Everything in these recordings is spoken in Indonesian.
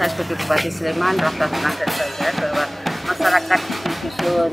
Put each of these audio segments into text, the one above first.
Sleman rasa senang dan bangga bahwa masyarakat di dusun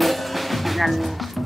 dengan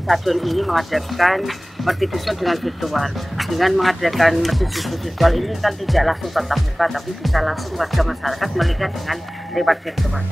Sadun ini mengadakan merti dusun dengan virtual. Dengan mengadakan merti dusun virtual ini kan tidak langsung tatap muka, tapi bisa langsung warga masyarakat melihat dengan lewat virtual.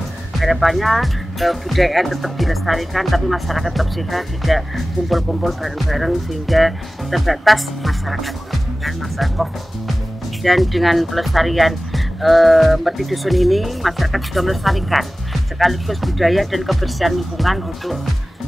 Harapannya kebudayaan tetap dilestarikan, tapi masyarakat tetap sehat, tidak kumpul-kumpul bareng-bareng sehingga terbatas masyarakat dengan masa COVID. Dan dengan pelestarian e, merti dusun ini, masyarakat sudah melestarikan sekaligus budaya dan kebersihan lingkungan untuk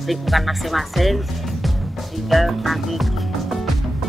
lingkungan masing-masing sehingga nanti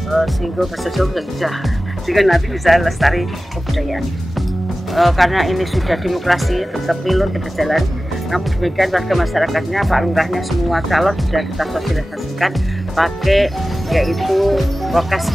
uh, sehingga Jawa bisa sehingga nanti bisa lestari kebudayaan. Uh, karena ini sudah demokrasi tetap pilot berjalan namun demikian warga masyarakatnya Pak Lurahnya semua calon sudah kita sosialisasikan pakai yaitu prokes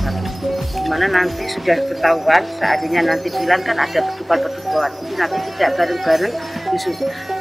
di mana nanti sudah ketahuan seandainya nanti bilang kan ada petukan-petukan jadi nanti tidak bareng-bareng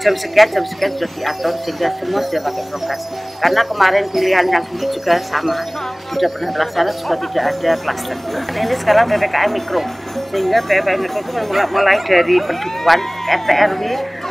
jam sekian jam sekian sudah diatur sehingga semua sudah pakai prokes. Karena kemarin pilihan yang sudah juga sama. Sudah pernah terlaksana juga tidak ada klaster. Nah, ini sekarang PPKM mikro. Sehingga PPKM mikro itu mulai dari pendukuan RT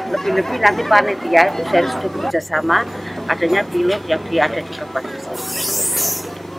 lebih-lebih nanti panitia itu harus sudah bekerja sama adanya pilot yang dia ada di kabupaten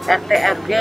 RT RW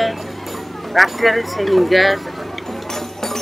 terakhir sehingga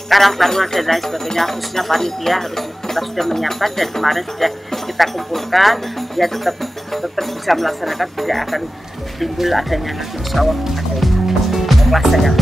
Karang Taruna dan lain sebagainya. Khususnya panitia harus kita sudah menyiapkan dan kemarin sudah kita kumpulkan. Dia tetap tetap bisa melaksanakan tidak akan timbul adanya nanti insya Allah ada yang